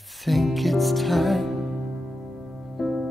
think it's time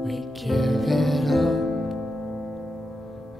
we give it up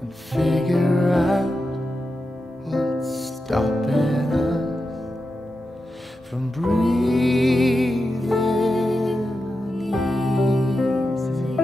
and figure out what's stopping us from breathing easy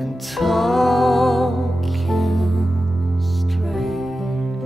and talking straight.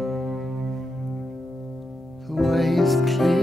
The way is clear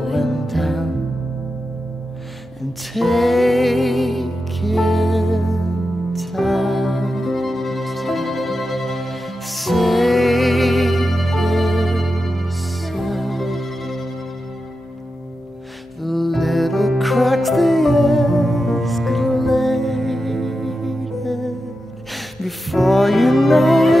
before you know it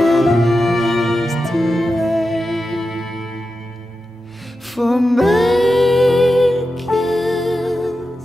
for making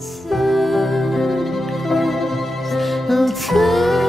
circles time.